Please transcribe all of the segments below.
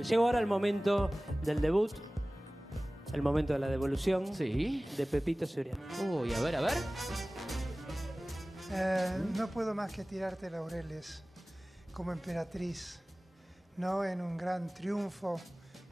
Llegó ahora el momento del debut, el momento de la devolución Sí. de Pepito Cibrián. Uy, a ver, a ver. Eh, no puedo más que tirarte laureles como emperatriz, no en un gran triunfo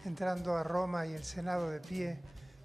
entrando a Roma y el Senado de pie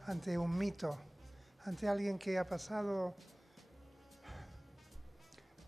ante un mito, ante alguien que ha pasado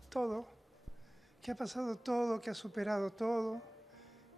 todo, que ha pasado todo, que ha superado todo,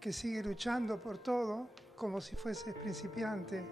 que sigue luchando por todo como si fueses principiante,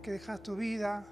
que dejas tu vida,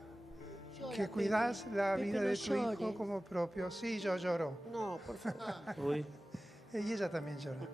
que cuidas la vida de tu hijo como propio. Sí, yo lloro. No, por favor. Uy, Y ella también llora.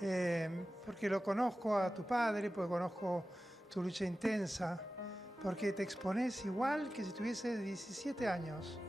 Eh, porque lo conozco a tu padre, porque conozco tu lucha intensa, porque te expones igual que si tuviese 17 años.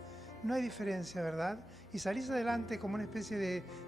No hay diferencia, ¿verdad? Y salís adelante como una especie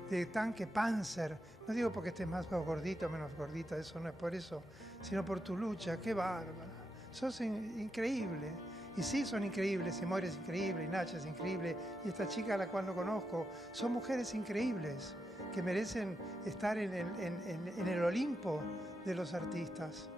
de, tanque panzer. No digo porque estés más gordito o menos gordita, eso no es por eso, sino por tu lucha. ¡Qué bárbara! Sos in- increíble. Y sí, son increíbles. Y Moira es increíble, y Nacha es increíble, y esta chica a la cual no conozco. Son mujeres increíbles que merecen estar en el Olimpo de los artistas.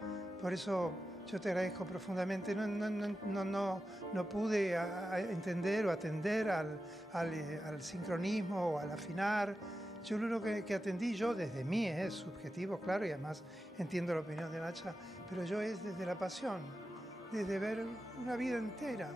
Por eso yo te agradezco profundamente. No, no, no, no, no, no pude a- a entender o atender al, al, eh, al sincronismo o al afinar. Yo lo único que, que atendí yo desde mí, eh, es subjetivo, claro, y además entiendo la opinión de Nacha, pero yo es desde la pasión, desde ver una vida entera,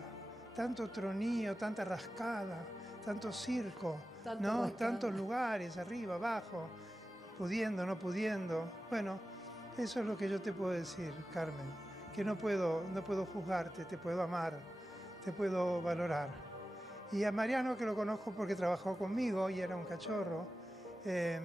tanto tronío, tanta rascada, tanto circo, Tanto ¿no? tantos lugares, arriba, abajo, pudiendo, no pudiendo. Bueno, eso es lo que yo te puedo decir, Carmen, que no puedo, no puedo juzgarte, te puedo amar, te puedo valorar. Y a Mariano, que lo conozco porque trabajó conmigo y era un cachorro, eh,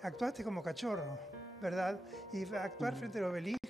actuaste como cachorro, ¿verdad? Y actuar frente al obelisco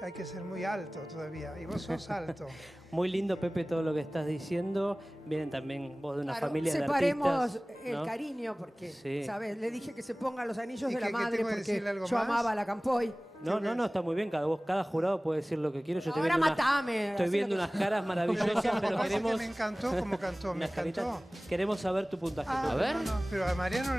hay que ser muy alto todavía, y vos sos alto. muy lindo Pepe todo lo que estás diciendo. Vienen también vos de una Claro, familia de separemos artistas. el ¿no? cariño porque, Sí. ¿sabes? Le dije que se pongan los anillos ¿Y de la madre porque yo más? amaba a la Campoy. No, no, no, está muy bien. Cada, vos- cada jurado puede decir lo que quiere. Yo estoy Ahora viendo unas- matame. Estoy viendo unas caras maravillosas, pero que queremos... me encantó como cantó, me encantó. Queremos saber tu puntaje. Ah. A ver. no, no, pero a Mariano no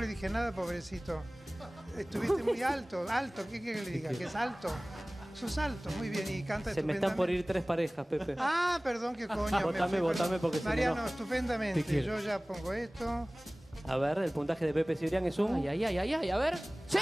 le dije nada, pobrecito. Estuviste muy alto, alto, ¿qué quiere que le diga? Que es alto. Sos alto, muy bien, y canta Se me están por ir tres parejas, Pepe. Ah, perdón, qué coño. me Votame, votame, porque no, Mariano, no. estupendamente. Yo ya pongo esto. A ver, el puntaje de Pepe Cibrián es un... Ay, ay, ay, ay, ay, a ver. ¡10!